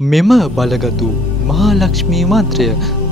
මෙම බලගතු මහාලක්ෂ්මී මන්ත්‍රය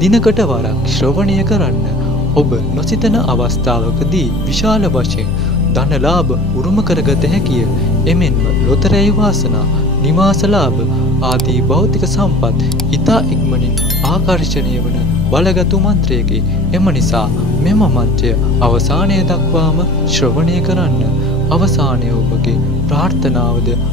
දිනකට වරක් ශ්‍රවණය කරන්න ඔබ නොසිතන අවස්ථාවකදී විශාල වශයෙන් ධනලාභ උරුම කරගත හැකිය. එමෙන්ම ලොතරැයි වාසනා, නිවාසලාභ ආදී භෞතික සම්පත් ඊතා ඉක්මනින් ආකර්ෂණය වන බලගතු මන්ත්‍රයකි. එම නිසා මෙම මන්ත්‍රය අවසානය දක්වාම ශ්‍රවණය කරන්න. අවසානයේ ඔබගේ ප්‍රාර්ථනාවද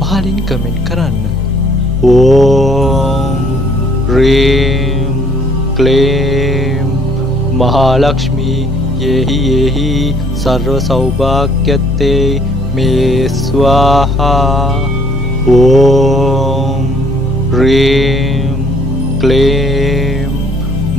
පහලින් කමෙන්ට් කරන්න. ॐ ह्रीं क्लीं महालक्ष्मी येहि येहि सर्वसौभाग्यते मे स्वाहा। ॐ ह्रीं क्लीं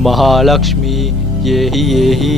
महालक्ष्मी येहि येहि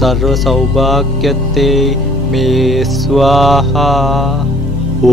सर्वसौभाग्यते मे स्वाहा।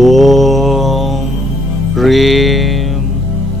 ॐ ह्रीं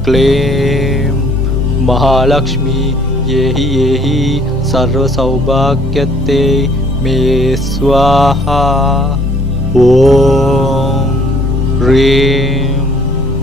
क्लीं महालक्ष्मी येहि येहि सर्वसौभाग्यते मे स्वाहा। ॐ ह्रीं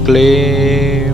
क्लीं।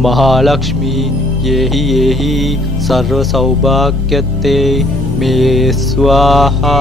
महालक्ष्मी येहि येहि सर्वसौभाग्यते मे स्वाहा।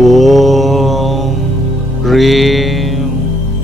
ॐ ह्रीं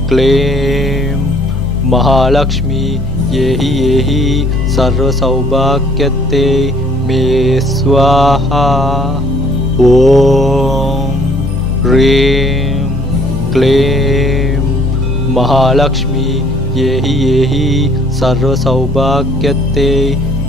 क्लीं। महालक्ष्मी येहि येहि सर्वसौभाग्यते मे स्वाहा। ॐ ह्रीं क्लीं महालक्ष्मी येहि येहि सर्वसौभाग्यते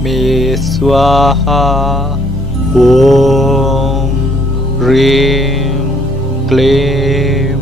मे स्वाहा। ॐ ह्रीं क्लीं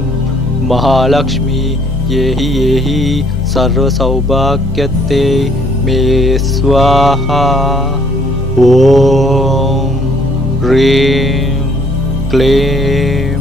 महालक्ष्मी येहि येहि सर्वसौभाग्यते मे स्वाहा। ॐ ह्रीं क्लीं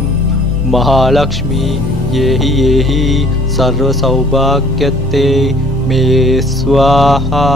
महालक्ष्मी येहि येहि सर्वसौभाग्यते मे स्वाहा।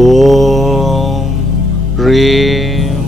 ॐ ह्रीं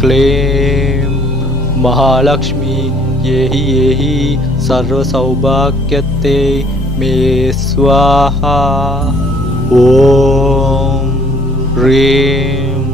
क्लीं महालक्ष्मी येहि येहि सर्वसौभाग्यते मे स्वाहा। ॐ ह्रीं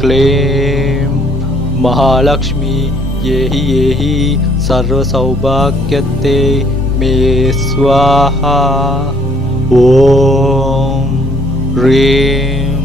क्लीं महालक्ष्मी येहि येहि सर्वसौभाग्यते मे स्वाहा। ॐ ह्रीं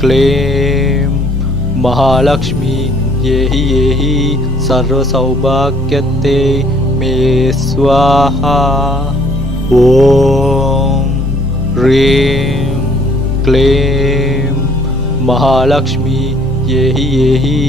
क्लीं महालक्ष्मी येहि येहि सर्वसौभाग्यते मे स्वाहा ॐ ह्रीं क्लीं महालक्ष्मी येहि येहि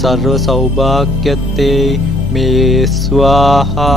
सर्वसौभाग्यते मे स्वाहा।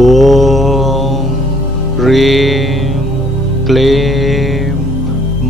ॐ ह्रीं क्लीं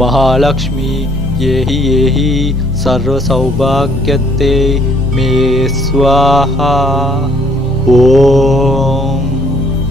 महालक्ष्मी येहि येहि सर्वसौभाग्यते मे स्वाहा। ॐ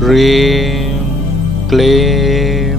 ह्रीं क्लीं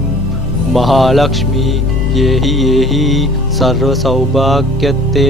महालक्ष्मी येहि सर्वसौभाग्यते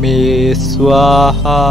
मे स्वाहा।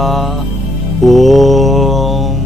ॐ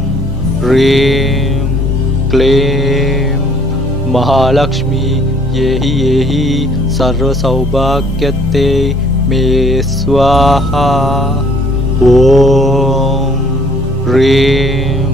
ह्रीं क्लीं महालक्ष्मी येहि येहि सर्वसौभाग्यते मे स्वाहा। ॐ ह्रीं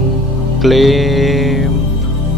क्लीं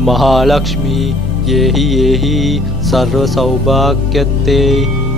महालक्ष्मी येहि येहि सर्वसौभाग्यते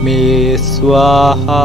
मे स्वाहा।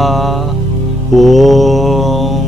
ॐ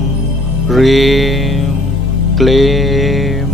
ह्रीं क्लीं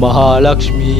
महालक्ष्मी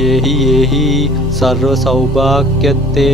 येहि येहि सर्वसौभाग्यते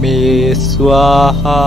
मे स्वाहा।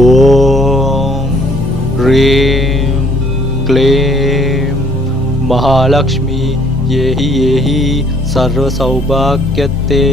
ॐ ह्रीं क्लीं महालक्ष्मी येहि येहि सर्वसौभाग्यते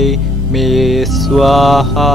मे स्वाहा।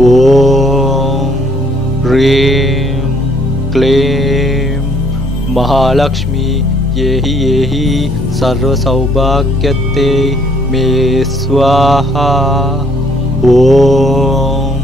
ॐ ह्रीं क्लीं महालक्ष्मी येहि येहि सर्वसौभाग्यते मे स्वाहा। ॐ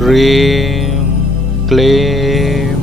ह्रीं क्लीं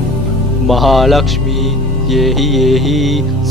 महालक्ष्मी येहि येहि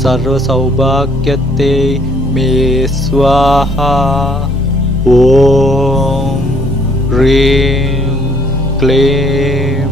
सर्वसौभाग्यते मे स्वाहा। ॐ ह्रीं क्लीं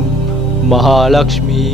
महालक्ष्मी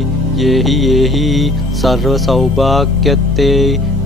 येहि येहि सर्वसौभाग्यते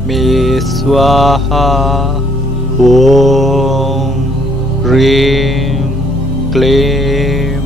मे स्वाहा। ॐ ह्रीं क्लीं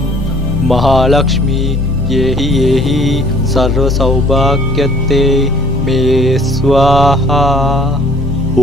महालक्ष्मी येहि येहि सर्वसौभाग्यते मे स्वाहा।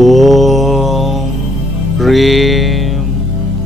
ॐ ह्रीं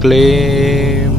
क्लीं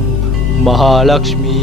महालक्ष्मी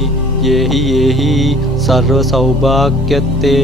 येहि येहि सर्वसौभाग्यते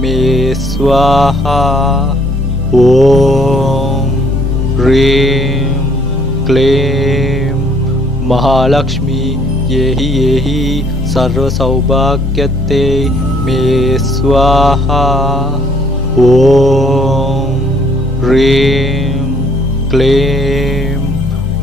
मे स्वाहा। ॐ ह्रीं क्लीं महालक्ष्मी येहि येहि सर्वसौभाग्यते मे स्वाहा। ॐ ह्रीं क्लीं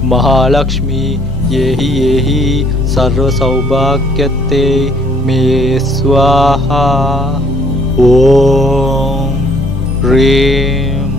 महालक्ष्मी येहि येहि सर्वसौभाग्यते मे स्वाहा। ॐ ह्रीं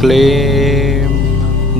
क्लीं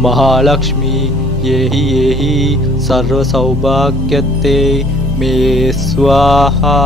महालक्ष्मी येहि येहि सर्वसौभाग्यते मे स्वाहा।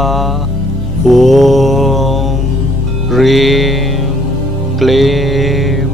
ॐ ह्रीं क्लीं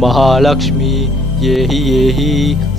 महालक्ष्मी येहि येहि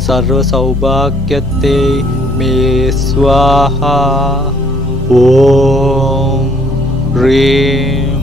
सर्वसौभाग्यते मे स्वाहा। ॐ ह्रीं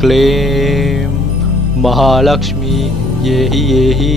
क्लीं महालक्ष्मी येहि येहि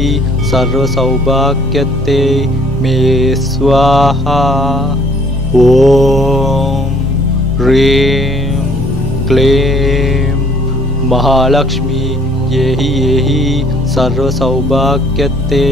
सर्वसौभाग्यते मे स्वाहा। ॐ ह्रीं क्लीं महालक्ष्मी येहि येहि सर्वसौभाग्यते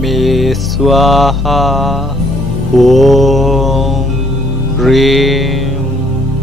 मे स्वाहा। ॐ ह्रीं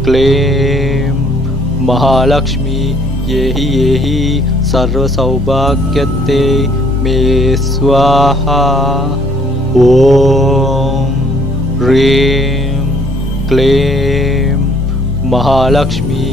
क्लीं महालक्ष्मी येहि येहि सर्वसौभाग्यते मे स्वाहा। ॐ ह्रीं क्लीं महालक्ष्मी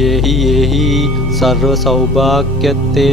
येहि येहि सर्वसौभाग्यते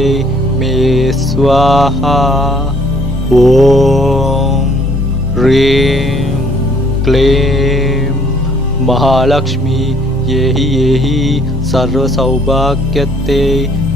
मे स्वाहा। ॐ ह्रीं क्लीं महालक्ष्मी येहि सर्वसौभाग्यते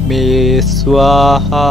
मे स्वाहा।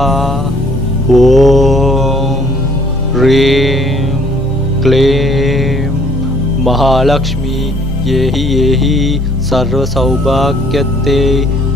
ॐ ह्रीं क्लीं महालक्ष्मी येहि येहि सर्वसौभाग्यते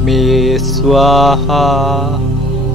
मे स्वाहा।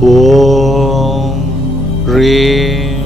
ॐ ह्रीं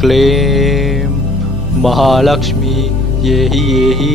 क्लीं महालक्ष्मी येहि येहि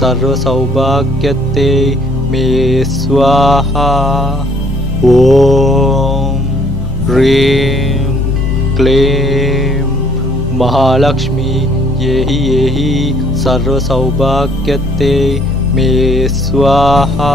सर्वसौभाग्यते मे स्वाहा। ॐ ह्रीं क्लीं महालक्ष्मी येहि येहि सर्वसौभाग्यते मे स्वाहा।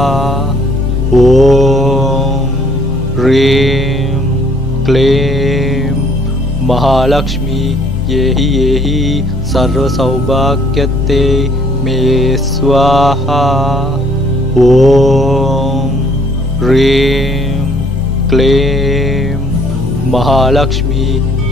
ॐ ह्रीं क्लीं महालक्ष्मी येहि येहि सर्वसौभाग्यते मे स्वाहा। ॐ ह्रीं क्लीं। महालक्ष्मी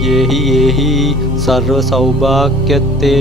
येहि येहि सर्वसौभाग्यते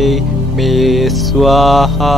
मे स्वाहा।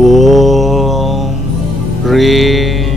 ॐ ह्रीं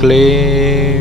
क्लीं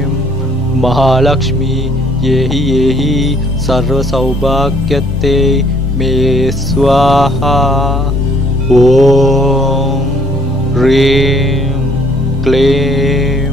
महालक्ष्मी येहि येहि सर्वसौभाग्यते मे स्वाहा। ॐ ह्रीं क्लीं।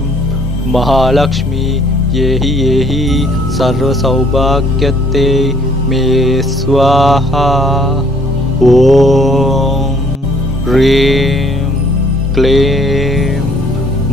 महालक्ष्मी येहि येहि सर्वसौभाग्यते मे स्वाहा। ॐ ह्रीं क्लीं।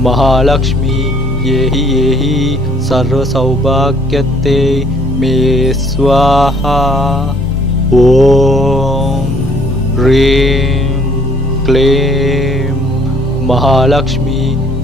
महालक्ष्मी येहि येहि सर्वसौभाग्यते मे स्वाहा। ॐ ह्रीं क्लीं महालक्ष्मी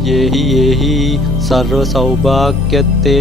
येहि येहि सर्वसौभाग्यते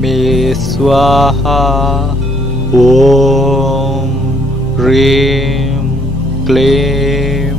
मे स्वाहा। ॐ ह्रीं क्लीं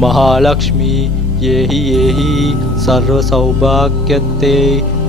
महालक्ष्मी येहि येहि सर्वसौभाग्यते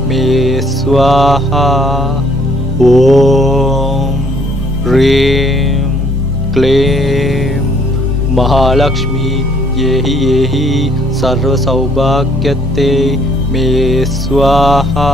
मे स्वाहा। ॐ ह्रीं क्लीं महालक्ष्मी येहि येहि सर्वसौभाग्यत्ते मे स्वाहा।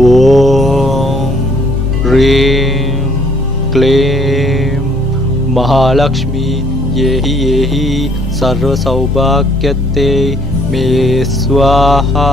ॐ ह्रीं क्लीं महालक्ष्मी येहि येहि सर्वसौभाग्यत्ते मे स्वाहा।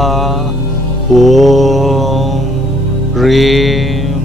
ॐ ह्रीं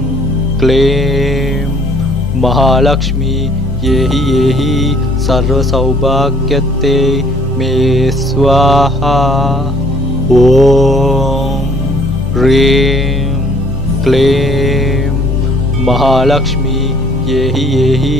क्लीं महालक्ष्मी येहि येहि सर्वसौभाग्यत्ते मे स्वाहा। ॐ ह्रीं क्लीं महालक्ष्मी येहि येहि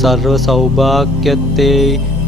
सर्वसौभाग्यत्ते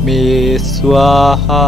मे स्वाहा।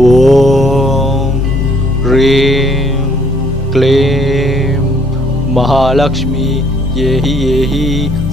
ॐ ह्रीं क्लीं महालक्ष्मी येहि येहि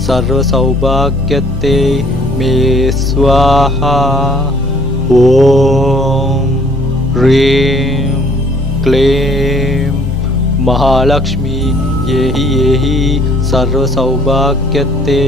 सर्वसौभाग्यत्ते मे स्वाहा। ॐ ह्रीं क्लीं महालक्ष्मी येहि येहि सर्वसौभाग्यत्ते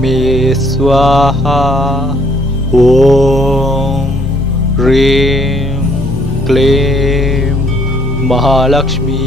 मे स्वाहा। ॐ ह्रीं क्लीं महालक्ष्मी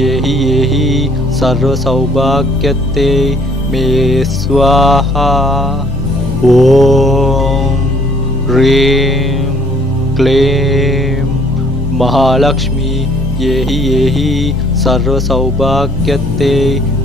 येहि येहि सर्वसौभाग्यत्ते मे स्वाहा। ॐ ह्रीं क्लीं महालक्ष्मी येहि येहि सर्वसौभाग्यत्ते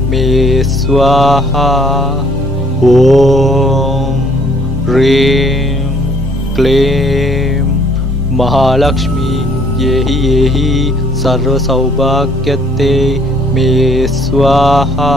मे स्वाहा ॐ ह्रीं क्लीं महालक्ष्मी येहि येहि सर्वसौभाग्यत्ते मे स्वाहा।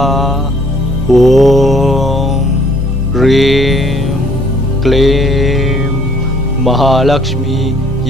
ॐ ह्रीं क्लीं महालक्ष्मी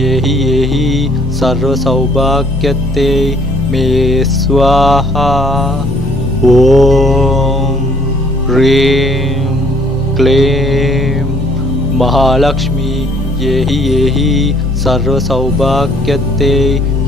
येहि येहि सर्वसौभाग्यत्ते मे स्वाहा। ॐ ह्रीं क्लीं महालक्ष्मी येहि येहि सर्वसौभाग्यत्ते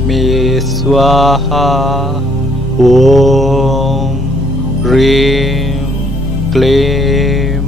मे स्वाहा। ॐ ह्रीं क्लीं।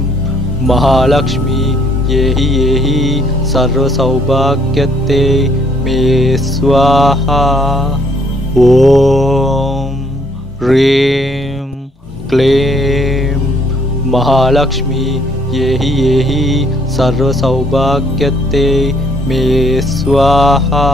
महालक्ष्मी येहि येहि सर्वसौभाग्यत्ते मे स्वाहा। ॐ ह्रीं क्लीं महालक्ष्मी येहि येहि सर्वसौभाग्यत्ते मे स्वाहा।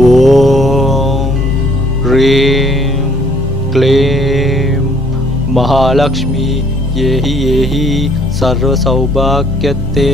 ॐ ह्रीं क्लीं महालक्ष्मी येहि येहि सर्वसौभाग्यत्ते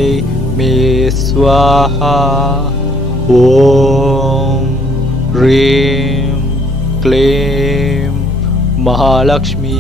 मे स्वाहा। ॐ ह्रीं क्लीं महालक्ष्मी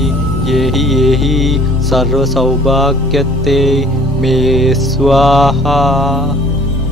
येहि येहि सर्वसौभाग्यत्ते मे स्वाहा।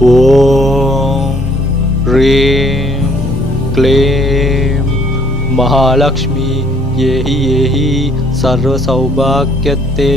ॐ ह्रीं क्लीं। महालक्ष्मी येहि येहि सर्वसौभाग्यत्ते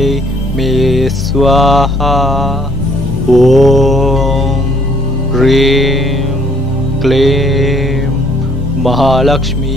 मे स्वाहा। ॐ ह्रीं क्लीं। महालक्ष्मी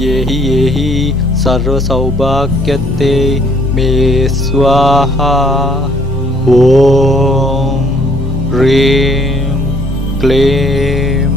येहि येहि सर्वसौभाग्यत्ते मे स्वाहा। ॐ ह्रीं क्लीं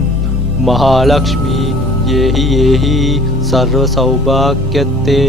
महालक्ष्मी येहि येहि सर्वसौभाग्यत्ते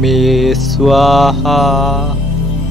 मे स्वाहा।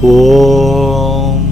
ॐ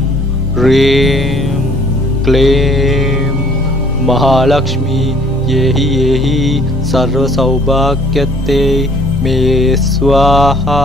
ह्रीं क्लीं महालक्ष्मी येहि येहि सर्वसौभाग्यत्ते मे स्वाहा।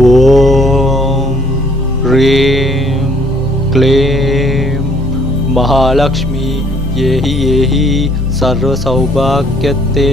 ॐ ह्रीं क्लीं महालक्ष्मी येहि येहि सर्वसौभाग्यत्ते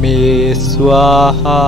मे स्वाहा।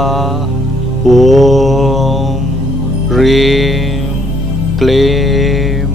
ॐ ह्रीं क्लीं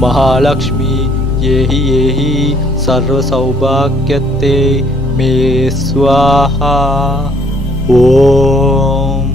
महालक्ष्मी येहि येहि सर्वसौभाग्यत्ते मे स्वाहा। ॐ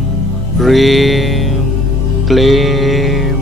ह्रीं क्लीं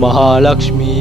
महालक्ष्मी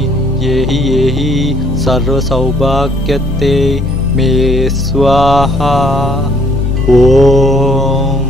येहि येहि सर्वसौभाग्यत्ते मे स्वाहा। ॐ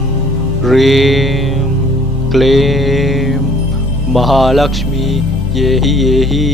ह्रीं क्लीं महालक्ष्मी येहि येहि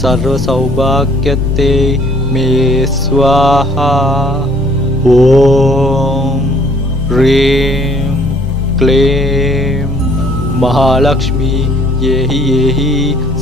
सर्वसौभाग्यते मे स्वाहा। ॐ ह्रीं क्लीं महालक्ष्मी येहि येहि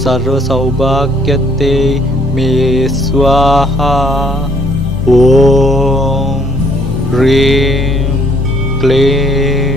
सर्वसौभाग्यते मे स्वाहा। ॐ ह्रीं क्लीं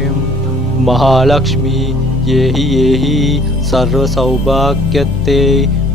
महालक्ष्मी येहि येहि सर्वसौभाग्यते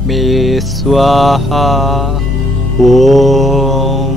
मे स्वाहा। ॐ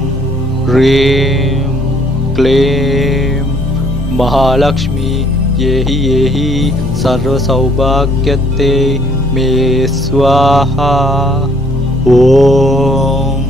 ह्रीं क्लीं महालक्ष्मी येहि येहि सर्वसौभाग्यते मे स्वाहा। ॐ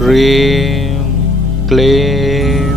ह्रीं क्लीं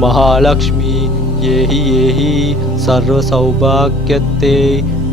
महालक्ष्मी येहि येहि सर्वसौभाग्यते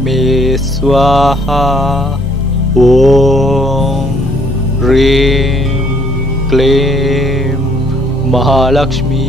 मे स्वाहा। ॐ ह्रीं क्लीं महालक्ष्मी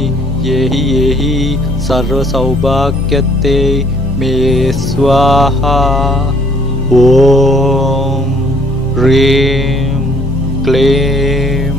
येहि येहि सर्वसौभाग्यते मे स्वाहा। ॐ ह्रीं क्लीं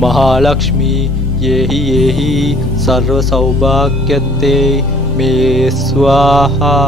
महालक्ष्मी येहि येहि सर्वसौभाग्यते मे स्वाहा।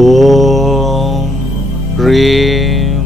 ॐ ह्रीं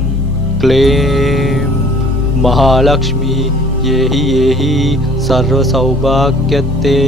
क्लीं महालक्ष्मी येहि येहि सर्वसौभाग्यते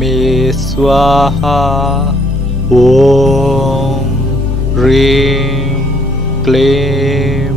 मे स्वाहा। ॐ ह्रीं क्लीं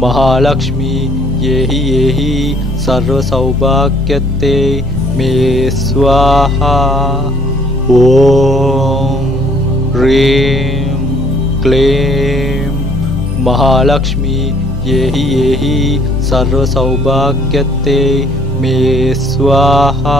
महालक्ष्मी येहि येहि सर्वसौभाग्यते मे स्वाहा ॐ ह्रीं क्लीं महालक्ष्मी येहि येहि सर्वसौभाग्यते मे स्वाहा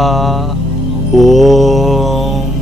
ॐ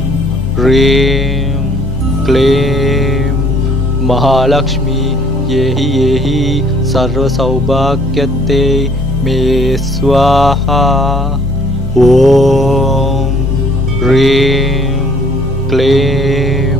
ह्रीं क्लीं महालक्ष्मी येहि येहि सर्वसौभाग्यते मे स्वाहा ॐ ह्रीं क्लीं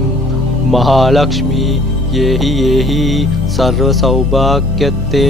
महालक्ष्मी येहि येहि सर्वसौभाग्यते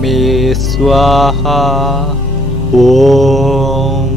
मे स्वाहा। ॐ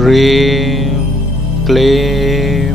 ह्रीं क्लीं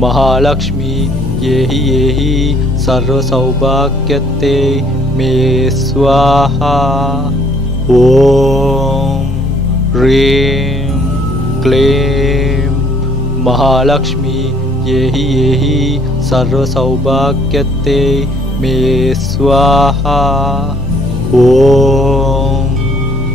महालक्ष्मी येहि येहि सर्वसौभाग्यते मे स्वाहा। ॐ ह्रीं क्लीं महालक्ष्मी येहि सर्वसौभाग्यते मे स्वाहा। ॐ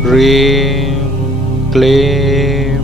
ह्रीं क्लीं।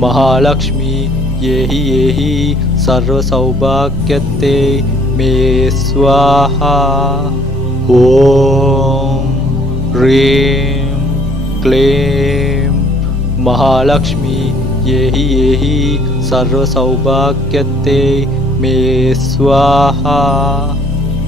महालक्ष्मी येहि येहि सर्वसौभाग्यते मे स्वाहा। ॐ ह्रीं क्लीं। महालक्ष्मी येहि येहि सर्वसौभाग्यते मे स्वाहा।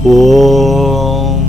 ॐ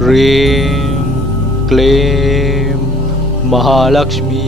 ह्रीं क्लीं महालक्ष्मी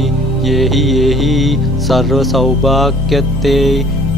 येहि येहि सर्वसौभाग्यते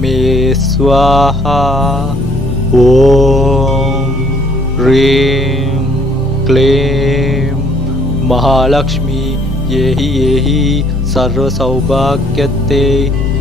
मे स्वाहा। ॐ ह्रीं क्लीं महालक्ष्मी येहि येहि सर्वसौभाग्यते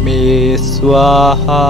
मे स्वाहा।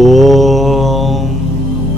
ॐ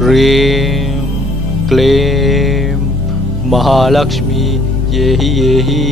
ह्रीं क्लीं महालक्ष्मी येहि येहि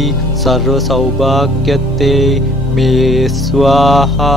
सर्वसौभाग्यते मे स्वाहा।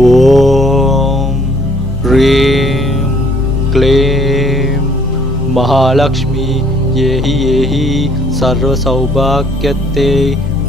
ॐ ह्रीं क्लीं महालक्ष्मी येहि येहि सर्वसौभाग्यते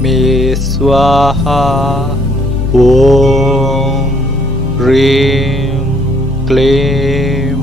मे स्वाहा। ॐ ह्रीं क्लीं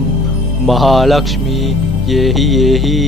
महालक्ष्मी येहि येहि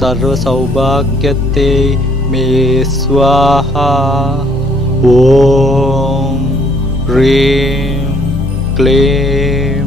सर्वसौभाग्यते मे स्वाहा। ॐ ह्रीं क्लीं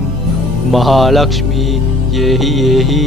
महालक्ष्मी येहि येहि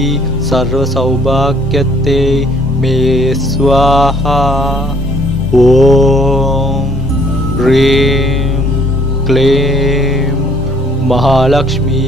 सर्वसौभाग्यते मे स्वाहा। ॐ ह्रीं क्लीं महालक्ष्मी।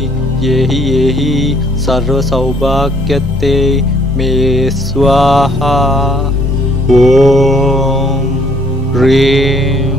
येहि येहि सर्वसौभाग्यते मे स्वाहा। ॐ ह्रीं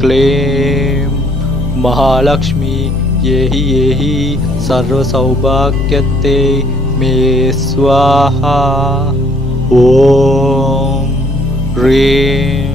क्लीं महालक्ष्मी। येहि येहि सर्वसौभाग्यते मे स्वाहा ॐ ह्रीं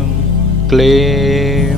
क्लीं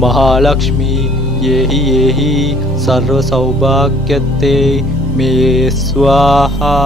महालक्ष्मी येहि येहि सर्वसौभाग्यते मे स्वाहा।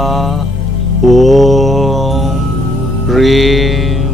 ॐ ह्रीं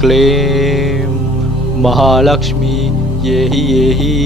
क्लीं महालक्ष्मी येहि येहि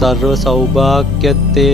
सर्वसौभाग्यते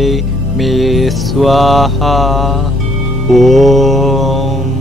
मे स्वाहा। ॐ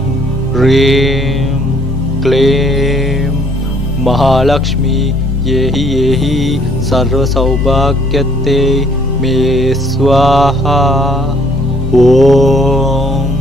ह्रीं क्लीं महालक्ष्मी येहि येहि सर्वसौभाग्यते मे स्वाहा। ॐ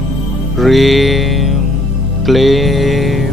ह्रीं क्लीं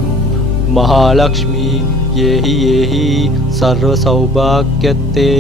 महालक्ष्मी येहि येहि सर्वसौभाग्यते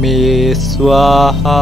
मे स्वाहा।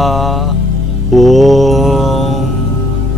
ॐ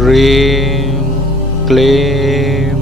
ह्रीं क्लीं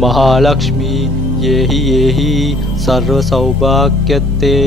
महालक्ष्मी येहि येहि सर्वसौभाग्यते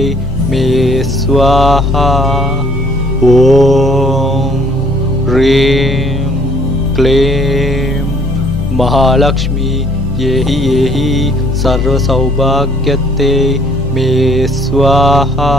मे स्वाहा। ॐ ह्रीं क्लीं महालक्ष्मी येहि येहि सर्वसौभाग्यते मे स्वाहा।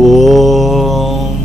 ॐ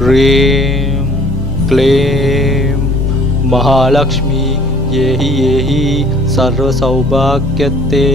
ह्रीं क्लीं महालक्ष्मी येहि येहि सर्वसौभाग्यते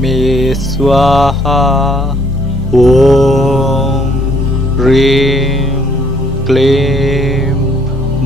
मे स्वाहा। ॐ ह्रीं क्लीं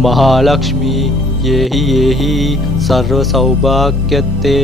महालक्ष्मी येहि येहि सर्वसौभाग्यते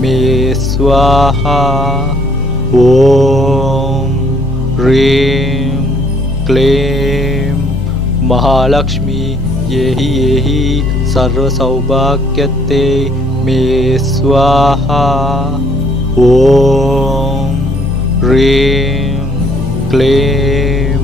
मे स्वाहा। ॐ ह्रीं क्लीं महालक्ष्मी येहि येहि सर्वसौभाग्यते मे स्वाहा। ॐ ह्रीं क्लीं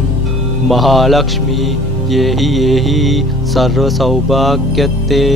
महालक्ष्मी येहि येहि सर्वसौभाग्यते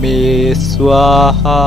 मे स्वाहा।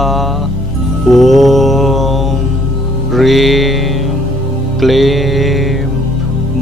ॐ ह्रीं क्लीं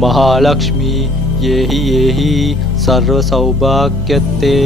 महालक्ष्मी येहि येहि सर्वसौभाग्यते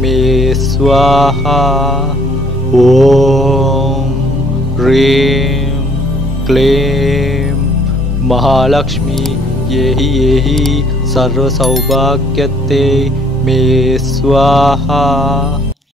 मे स्वाहा। ॐ ह्रीं क्लीं महालक्ष्मी येहि येहि सर्वसौभाग्यते मे स्वाहा